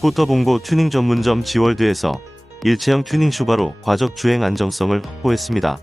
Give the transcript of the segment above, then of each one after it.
포터봉고 튜닝 전문점 지월드에서 일체형 튜닝 슈바로 과적 주행 안정성을 확보했습니다.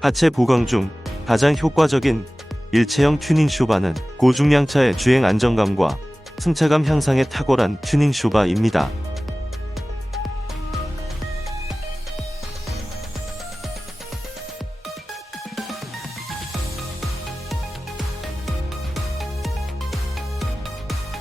하체 보강 중 가장 효과적인 일체형 튜닝 슈바는 고중량차의 주행 안정감과 승차감 향상에 탁월한 튜닝 슈바입니다.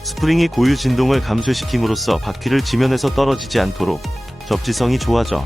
스프링이 고유 진동을 감소시킴으로써 바퀴를 지면에서 떨어지지 않도록 접지성이 좋아져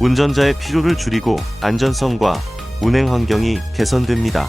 운전자의 피로를 줄이고 안전성과 운행 환경이 개선됩니다.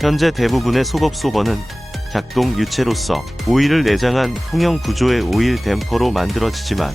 현재 대부분의 속업소버는 작동 유체로서 오일을 내장한 통형 구조의 오일 댐퍼로 만들어지지만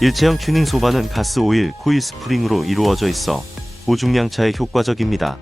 일체형 튜닝 소바는 가스 오일 코일 스프링으로 이루어져 있어 고중량차에 효과적입니다.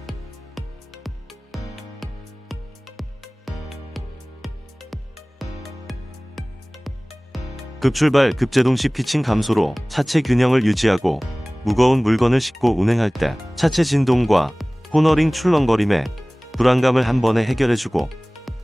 급출발 급제동 시 피칭 감소로 차체 균형을 유지하고 무거운 물건을 싣고 운행할 때 차체 진동과 코너링 출렁거림에 불안감을 한 번에 해결해주고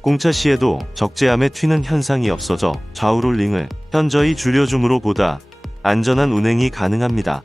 공차 시에도 적재함에 튀는 현상이 없어져 좌우 롤링을 현저히 줄여줌으로 보다 안전한 운행이 가능합니다.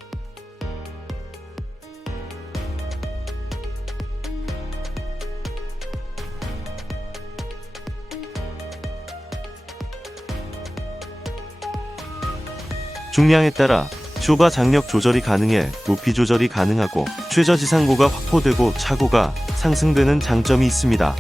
중량에 따라 쇼바 장력 조절이 가능해 높이 조절이 가능하고 최저 지상고가 확보되고 차고가 상승되는 장점이 있습니다.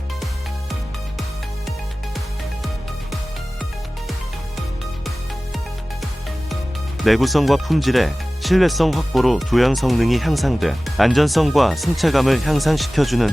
내구성과 품질의 신뢰성 확보로 도양 성능이 향상돼 안전성과 승차감을 향상시켜주는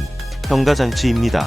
평가 장치입니다.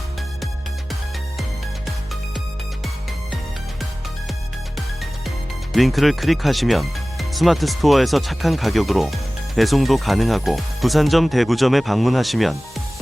링크를 클릭하시면 스마트 스토어에서 착한 가격으로 배송도 가능하고 부산점 대구점에 방문하시면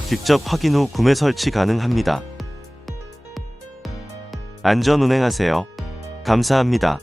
직접 확인 후 구매 설치 가능합니다. 안전 운행하세요. 감사합니다.